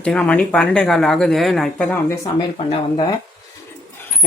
பார்த்தீங்கன்னா மணி பன்னெண்டே கால் ஆகுது. நான் இப்போ தான் வந்து சமையல் பண்ண வந்தேன்.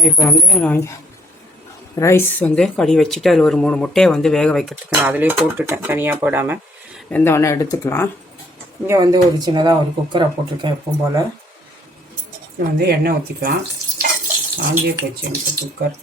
இப்போ வந்து நான் ரைஸ் வந்து கடி வச்சுட்டு அதில் ஒரு மூணு முட்டையை வந்து வேக வைக்கிறதுக்கு நான் அதிலே போட்டுட்டேன். தனியாக போடாமல் வெந்தவொடனே எடுத்துக்கலாம். இங்கே வந்து ஒரு சின்னதாக ஒரு குக்கரை போட்டிருக்கேன் எப்பவும் போல். இது வந்து எண்ணெய் ஊற்றிக்கலாம் காஞ்சியே போச்சு எனக்கு குக்கர்.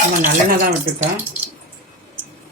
நம்ம நல்லெண்ணெய் தான் விட்டுருக்கேன்.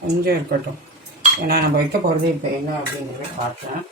கொஞ்சம் இருக்கட்டும். ஏன்னா நம்ம வைக்க போகிறது இப்போ என்ன அப்படிங்கிறத பார்க்குறேன்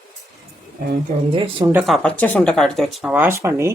எனக்கு வந்து சுண்டைக்காய் பச்சை சுண்டைக்காய் எடுத்து வச்சு நான் வாஷ் பண்ணி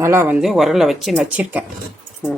நல்லா வந்து உரலை வச்சு நச்சிருக்கேன்.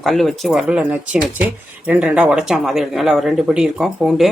கல் வச்சு உரலை நச்சு வச்சு ரெண்டு ரெண்டாக உடச்சா மாதிரி எடுத்து நல்லா ஒரு ரெண்டு பிடி இருக்கும். பூண்டு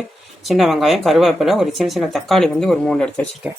சின்ன வெங்காயம் கருவேப்பிலை ஒரு சின்ன சின்ன தக்காளி வந்து ஒரு மூணு எடுத்து வச்சுருக்கேன்.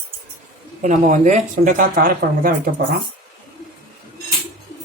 இப்போ நம்ம வந்து சுண்டைக்காய் காரக்குழம்பு தான் வைக்க போகிறோம்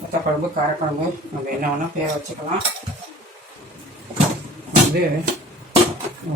வத்தக்குழம்பு காரக்குழம்பு நம்ம என்ன வேணால் பேர் வச்சுக்கலாம். வந்து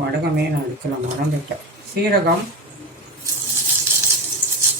வடகமே நான் எடுக்கலாம் மறந்துட்டேன். சீரகம்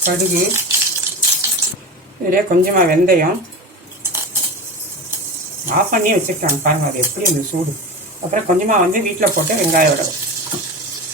கடுகு இதிலே கொஞ்சமாக வெந்தயம். ஆஃப் பண்ணி வச்சுருக்காங்க பாருங்க அது எப்படி அந்த சூடு. அப்புறம் கொஞ்சமாக வந்து வீட்டில் போட்டு வெங்காயம் விடவும்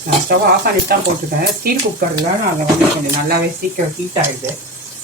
நான் ஸ்டவ் ஆஃப் பண்ணிட்டு தான் போட்டுருக்கேன். ஸ்டீல் குக்கரில் நான் அதை வந்து கொஞ்சம் நல்லாவே சீக்கிரம் ஹீட் ஆகிடுது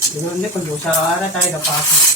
இது வந்து கொஞ்சம் உஷாராக இதை பார்க்கணும்.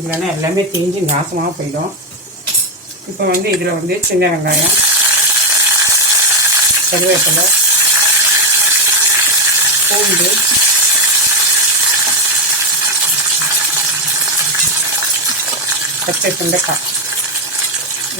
இல்லைன்னா எல்லாமே தேஞ்சு நாசமாக போயிடும். இப்போ வந்து இதில் வந்து சின்ன வெங்காயம் கருவேப்பிலை பூண்டு பச்சை சுண்டைக்காய்.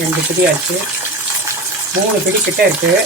ரெண்டு பிடி ஆச்சு. மூணு பிடி கிட்ட இருக்குது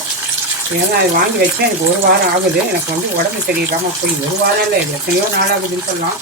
ஏன்னா அது வாங்கி வச்சேன் எனக்கு ஒரு வாரம் ஆகுது. எனக்கு வந்து உடம்பு சரியில்லாமல் போய் ஒரு வாரம் இல்லை எத்தனையோ நாள் ஆகுதுன்னு சொல்லலாம்.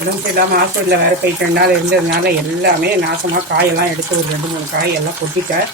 உடம்பு சரியில்லாமல் ஹாஸ்பிட்டலில் வேறு போய் ரெண்டு நாள் இருந்ததுனால எல்லாமே நாசமாக காயெல்லாம் எடுத்து ஒரு ரெண்டு மூணு காய் எல்லாம் கொட்டிட்டேன்.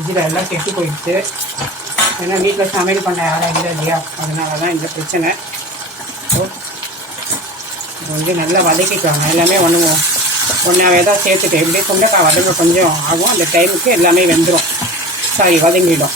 இதில் எல்லாம் கெட்டு போயிடுச்சு. ஏன்னா வீட்டில் சமையல் பண்ண யாரும் இல்லை இல்லையா? அதனால தான் இந்த பிரச்சனை. ஸோ இது வந்து நல்லா வதக்கிக்கலாம் எல்லாமே ஒன்று ஒன்றாவே தான் சேர்த்துட்டு எப்படியே சுண்டைக்காய் வதங்க கொஞ்சம் ஆகும். அந்த டைமுக்கு எல்லாமே வெந்துடும் சாரி வதங்கிடும்.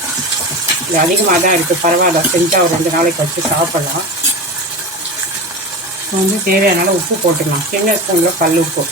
இது அதிகமாக தான் இருக்குது பரவாயில்ல. செஞ்சால் ஒரு ரெண்டு நாளைக்கு வச்சு சாப்பிட்லாம். வந்து தேவையான உப்பு போட்டுக்கலாம். சின்ன ஸ்பூனில் கல் உப்பு.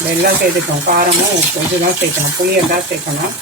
இதெல்லாம் சேர்த்துக்கணும் காரமும் கொஞ்சம் தான் சேர்க்கணும். புளியை தான் சேர்க்கணும்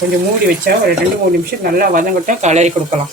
கொஞ்சம் மூடி வச்சா ஒரு ரெண்டு மூணு நிமிஷம் நல்லா வதங்கிட்டா கலரி கொடுக்கலாம்.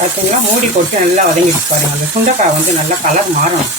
பார்த்தீங்கன்னா மூடி போட்டு நல்லா வதங்கிட்டு பாருங்கள் அந்த சுண்டைக்காய் வந்து நல்லா கலர் மாறணும்.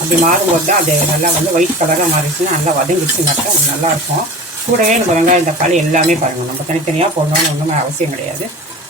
அப்படி மாறும்போது தான் அது நல்லா வந்து ஒயிட் கலராக மாறிச்சுன்னா நல்லா வதங்கிடுச்சுனாக்கா நல்லாயிருக்கும். கூடவே நம்ம வெங்காயம் தக்காளி எல்லாமே பாருங்கள் நம்ம தனித்தனியாக போடணும்னு ஒன்றுமே அவசியம் கிடையாது.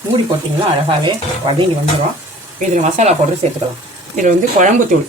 மூடி போட்டிங்கன்னா அழகாகவே வதங்கி வந்துடும் இதில் மசாலா பவுடர் சேர்த்துக்கலாம். இதில் வந்து குழம்பு தூள்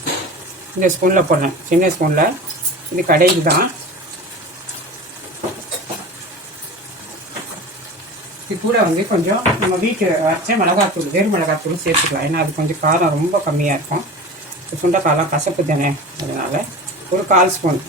இந்த ஸ்பூனில் போடுறேன் சின்ன ஸ்பூனில் இது கடையில் தான். இது கூட வந்து கொஞ்சம் நம்ம வீட்டில் வச்ச மிளகாத்தூள் வேறு மிளகாத்தூள் சேர்த்துக்கலாம். ஏன்னா அது கொஞ்சம் காரம் ரொம்ப கம்மியாக இருக்கும். சுண்டைக்காலாம் கசப்பு தானே அதனால் ஒரு கால் ஸ்பூன்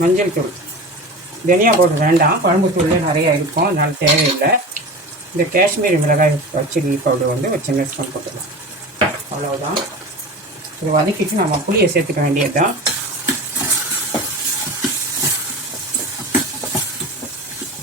மஞ்சள் தூள். தனியா பவுடர் வேண்டாம். குழம்பு தூள் நிறையா இருக்கும். அதனால் தேவையில்லை. இந்த காஷ்மீரி மிளகாய் சில்லி பவுடர் வந்து ஒரு சின்ன ஸ்பூன் போட்டுக்கலாம். அவ்வளோதான் இது வதக்கிட்டு நம்ம புளியை சேர்த்துக்க வேண்டியது தான்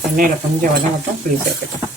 எண்ணெயில் கொஞ்சம் வதங்கட்டும் புளி சேர்த்துக்கலாம்.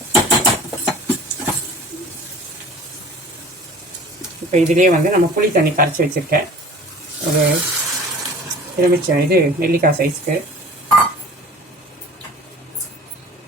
இப்போ இதிலே வந்து நம்ம புளி தண்ணி கரைச்சி வச்சுருக்கேன் ஒரு எலுமிச்சை இது நெல்லிக்காய் சைஸ்க்கு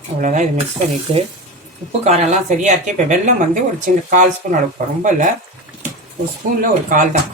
அவ்வளோதான் இது மிக்ஸ் பண்ணிவிட்டு உப்பு காரம்லாம் சரியாக இருக்கு. இப்போ வெள்ளம் வந்து ஒரு சின்ன கால் ஸ்பூன் அளவுக்கு ரொம்ப இல்லை. ஒரு ஸ்பூனில் ஒரு கால் தான்.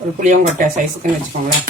ஒரு புளியங்கொட்டை சைஸுக்குன்னு வச்சுக்கோங்களேன்.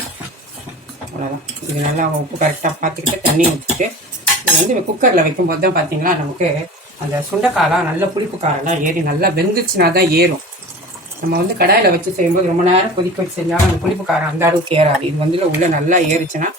அவ்வளோதான் இது நல்லா உப்பு கரெக்டாக பார்த்துக்கிட்டு தண்ணி ஊற்றிட்டு இது வந்து குக்கரில் வைக்கும்போது தான் பார்த்தீங்கன்னா நமக்கு அந்த சுண்டைக்காலாம் நல்ல புளிப்பு காரெல்லாம் ஏறி நல்லா வெந்துச்சுனா தான் ஏறும். நம்ம வந்து கடாயில் வச்சு செய்யும்போது ரொம்ப நேரம் கொதிக்க வச்சு செஞ்சாலும் அந்த புளிப்பு காரம் அந்த அளவுக்கு ஏறாது. இது வந்து உள்ள நல்லா ஏறிச்சுன்னா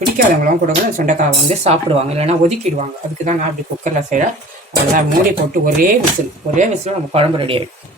பிடிக்காதவங்களும் கூட கூட சுண்டைக்காய் வந்து சாப்பிடுவாங்க. இல்லைன்னா ஒதுக்கிடுவாங்க. அதுக்கு தான் நான் அப்படி குக்கரில் செய்கிறேன் அதெல்லாம் மூடி போட்டு ஒரே விசில் ஒரே விசில் நம்ம குழம்பு ரெடி ஆகிடும்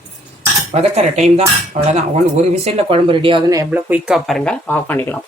வதக்கிற டைம் தான். அவ்வளோதான் ஒன்று ஒரு விசிலில் குழம்பு ரெடி ஆகுதுன்னு எவ்வளோ குயிக்காக பாருங்கள் ஆஃப் பண்ணிக்கலாம்.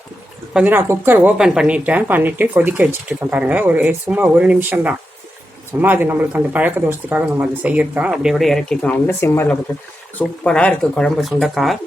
வந்து நான் குக்கர் ஓப்பன் பண்ணிட்டேன். பண்ணிவிட்டு கொதிக்க வச்சுட்ருக்கேன் பாருங்கள் ஒரு சும்மா ஒரு நிமிஷம் தான் சும்மா அது நம்மளுக்கு அந்த பழக்க தோஷத்துக்காக நம்ம அது செய்யறது? தான் அப்படியே கூட இறக்கிக்கலாம். ஒன்று சிம்மரில் போட்டு சூப்பராக இருக்குது குழம்பு சுண்டக்காய்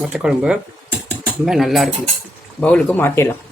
மொத்த குழம்பு ரொம்ப நல்லா இருக்குது பவுலுக்கு மாற்றிடலாம்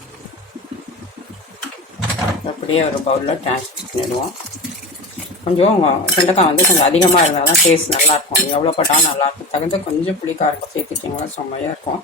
அப்படியே ஒரு பவுலில் ட்ரான்ஸ்ஃபர் பண்ணிடுவோம். கொஞ்சம் சுண்டக்காய் வந்து கொஞ்சம் அதிகமாக இருந்தால் தான் டேஸ்ட் நல்லாயிருக்கும் எவ்வளோ பட்டாலும் நல்லாயிருக்கும் தகுந்த கொஞ்சம் புளிக்காரம் சேர்த்துட்டிங்களா செம்மையாக இருக்கும்.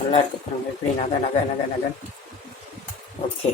நல்லா இருக்கு. எப்படி இப்படி நகை நகை நகை நகை. ஓகே.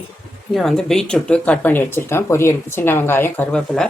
இங்கே வந்து பீட்ரூட்டு கட் பண்ணி வச்சுருக்கேன். பொரியலுக்கு சின்ன வெங்காயம் கருவேப்பிலை.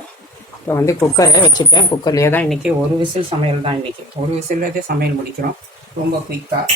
இப்போ வந்து குக்கரை வச்சுருக்கேன். குக்கர்லேயே தான் இன்றைக்கி ஒரு விசில் சமையல் தான் இன்றைக்கி ஒரு விசில்லே சமையல் முடிக்கிறோம். ரொம்ப குயிக்காக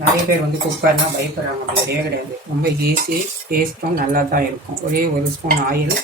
நிறைய பேர் வந்து குக்கர்லாம் பயப்படுறாங்க. கிடையவே கிடையாது. ரொம்ப ஈஸி டேஸ்ட்டும் நல்லா தான் இருக்கும். ஒரே ஒரு ஸ்பூன் ஆயில்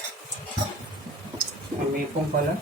நம்ம எப்பவும் போல்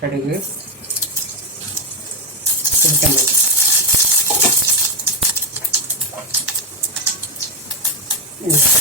கடுகு உளுத்தம்பருப்பு பீட்ரூட்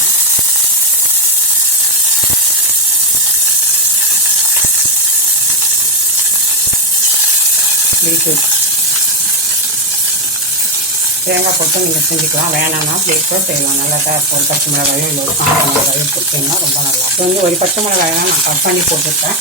தேங்காய் போட்டு நீங்கள் செஞ்சுக்கலாம். வேணாம்னா பீட்ரூட் செய்யலாம். நல்லா தான் இருக்கும். ஒரு பச்சை மிளகாயோ இல்லை ஒரு காஞ்ச மிளகாயோ போட்டிங்கன்னா ரொம்ப நல்லா இப்போ வந்து ஒரு பச்சை மிளகாயெல்லாம் நான் கட் பண்ணி போட்டுருக்கேன்.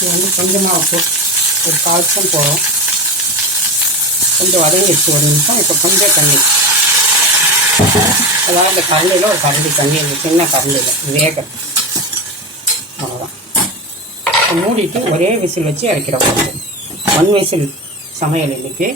இது வந்து கொஞ்சமாக உப்பு ஒரு கால் ஸ்பூன் போதும். கொஞ்சம் வதங்கிடுச்சு ஒரு நிமிஷம். இப்போ கொஞ்சம் தண்ணி அதாவது இந்த கரண்டியில் ஒரு கரண்டி தண்ணி இந்த சின்ன கரண்டியில் வேக அவ்வளோதான் மூடிட்டு ஒரே விசில் வச்சு இறக்கிறோம் ஒன் விசில் சமையல் இன்னைக்கு.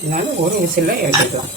இருந்தாலும் ஒரு விசிலில் இறக்கிக்கலாம்.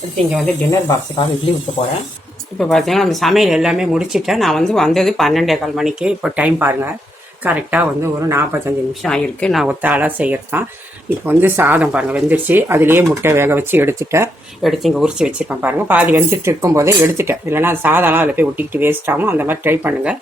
அடுத்து இங்கே வந்து டின்னர் பாக்ஸுக்காக இட்லி ஊற்ற போகிறேன் இப்போ பார்த்தீங்கன்னா அந்த சமையல் எல்லாமே முடிச்சுட்டேன். நான் வந்து வந்தது பன்னெண்டே கால் மணிக்கு. இப்போ டைம் பாருங்கள் கரெக்டாக வந்து ஒரு நாற்பத்தஞ்சு நிமிஷம் ஆகிருக்கு நான் ஒத்த ஆளாக செய்கிறது தான் இப்போ வந்து சாதம் பாருங்கள் வெந்துருச்சு. அதுலேயே முட்டை வேக வச்சு எடுத்துட்டேன். எடுத்து இங்கே உரிச்சு வச்சுருப்பேன் பாருங்கள் பாதி வெந்துட்டு இருக்கும்போதே எடுத்துட்டேன். இல்லைன்னா சாதம்லாம் அதில் போய் ஒட்டிக்கிட்டு வேஸ்ட் ஆகும். அந்த மாதிரி ட்ரை பண்ணுங்கள்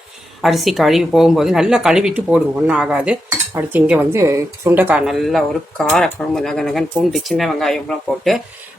அரிசி கழுவி போகும்போது நல்லா கழுவிட்டு போடுங்க. ஒன்றும் ஆகாது. அடுத்து இங்கே வந்து சுண்டைக்காய் நல்லா ஒரு கார குழம்பு நக நகன் பூண்டு சின்ன வெங்காயம்லாம் போட்டு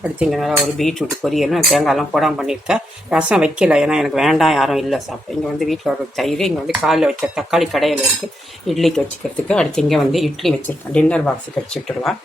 அடுத்து இங்கே நல்லா ஒரு பீட்ரூட் பொரியலும் தேங்காயெல்லாம் போடாமல் பண்ணியிருக்கேன். ரசம் வைக்கல ஏன்னா எனக்கு வேண்டாம் யாரும் இல்லை சாப்பிட்டு. இங்கே வந்து வீட்டில் ஒரு தயிர் இங்கே வந்து காலில் வச்ச தக்காளி கடையில் இருக்குது இட்லிக்கு வச்சுக்கிறதுக்கு. அடுத்து இங்கே வந்து இட்லி வச்சுருக்கேன். டின்னர் பாக்ஸுக்கு வச்சு விட்டுடலாம்.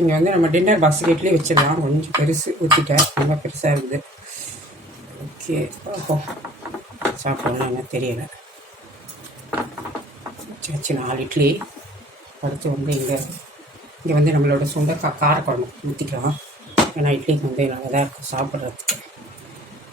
இங்கே வந்து நம்ம டின்னர் பாக்ஸுக்கு இட்லி வச்சிடலாம். கொஞ்சம் பெருசு ஊற்றிட்டேன் ரொம்ப பெருசாக இருக்குது. ஓகே பார்ப்போம் சாப்பிடலாம் என்ன தெரியலை வச்சு நாலு இட்லி. பறித்து வந்து இங்கே இங்கே வந்து நம்மளோட சுண்டக்காய் காரக்குழம்பு ஊற்றிக்கலாம் ஏன்னா இட்லிக்கு வந்து நல்லா தான் இருக்கும் சாப்பிட்றதுக்கு.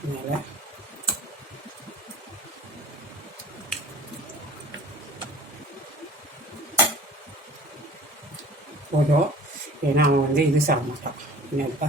அதனால் போதும். ஏன்னா அவன் வந்து இது சாப்பிட மாட்டான். என்னப்பா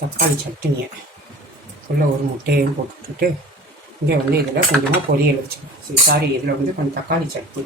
தக்காளி சட்னியை. உள்ளே ஒரு முட்டையும் போட்டுட்டு இங்கே வந்து இதில் கொஞ்சமாக பொரியல் வச்சுக்கலாம். சரி சாரி இதில் வந்து கொஞ்சம் தக்காளி சட்னி.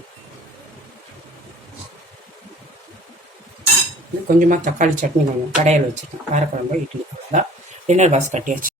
கொஞ்சமாக தக்காளி சட்னி கொஞ்சம் கடையில் வச்சுருக்கேன். காரக்குழம்பு இட்லி தான் டின்னர் பாக்ஸ் கட்டியாச்சு.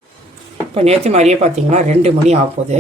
இப்போ நேற்று மாதிரியே பார்த்தீங்கன்னா ரெண்டு மணி ஆக போகுது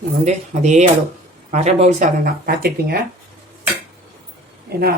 நான் வந்து அதே அளவு. அரை பவுல் சாதம் தான். பார்த்துருப்பீங்க ஏன்னா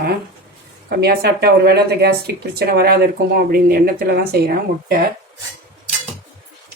கம்மியாக சாப்பிட்டா ஒரு வேளை அந்த கேஸ்ட்ரிக் பிரச்சனை வராது இருக்குமோ அப்படின்னு எண்ணத்தில் தான் செய்கிறேன் முட்டை.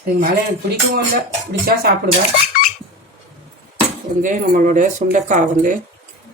அதுக்கு மேலே எனக்கு பிடிக்கவும் இல்லை. பிடிச்சா சாப்பிடுவேன். வந்து நம்மளோட சுண்டைக்காய் வந்து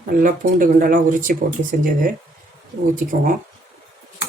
நல்லா பூண்டு குண்டெல்லாம் உரித்து போட்டு செஞ்சது. ஊற்றிக்குவோம்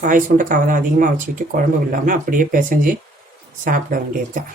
காய் சுண்ட தான் அதிகமாக வச்சுக்கிட்டு குழம்பு இல்லாமல் அப்படியே பிசைஞ்சு சாப்பிட வேண்டியது தான்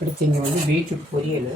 அடுத்து இங்கே வந்து பீட்ரூட் பொரியல்.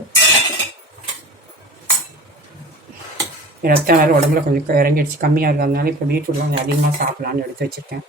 ரத்தம் வேறு உடம்புல கொஞ்சம் இறங்கிடுச்சு. கம்மியாக இருந்ததுனால இப்போ பீட்ரூட் கொஞ்சம் அதிகமாக சாப்பிட்லான்னு எடுத்து வச்சுருக்கேன்.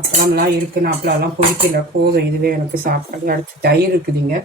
அப்பளம்லாம் இருக்குது நான் அப்பளம்லாம் பிடிக்கல போதும் இதுவே எனக்கு சாப்பாடு அடுத்து தயிர் இருக்குதுங்க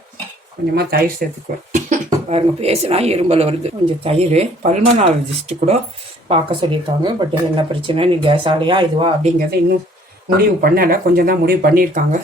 கொஞ்சமாக தயிர் சேர்த்துக்குவேன். பாருங்க பேசினா இரும்பல் வருது. கொஞ்சம் தயிர் பல்மனாலஜிஸ்ட் கூட பார்க்க சொல்லியிருக்காங்க. பட் என்ன பிரச்சனை? நீ கேஸாலையா இதுவா? அப்படிங்கிறத இன்னும் முடிவு பண்ணலை. கொஞ்சம் தான் முடிவு பண்ணியிருக்காங்க.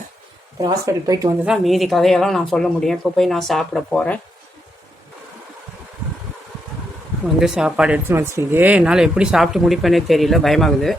அப்புறம் ஹாஸ்பிட்டல் போயிட்டு வந்து தான் மீதி கதையெல்லாம் நான் சொல்ல முடியும். இப்போ போய் நான் சாப்பிட போகிறேன் வந்து சாப்பாடு எடுத்துன்னு வச்சுருது என்னால் எப்படி சாப்பிட்டு முடிப்பேனே தெரியல. பயமாகுது.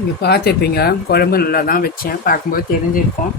இங்கே பார்த்துருப்பீங்க. குழம்பு நல்லா தான் வச்சேன். பார்க்கும்போது தெரிஞ்சிருக்கோம்.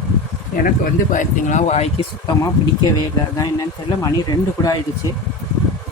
எனக்கு வந்து பார்த்தீங்களா வாய்க்கு சுத்தமாக பிடிக்கவே இல்லை. அதான் என்னன்னு தெரியல மணி ரெண்டு கூட ஆயிடுச்சு.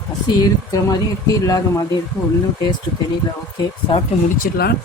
பசி இருக்கிற மாதிரி இருக்குது இல்லாத மாதிரி இருக்குது ஒன்றும் டேஸ்ட்டு தெரியல. ஓகே சாப்பிட்டு முடிச்சிடலாம்.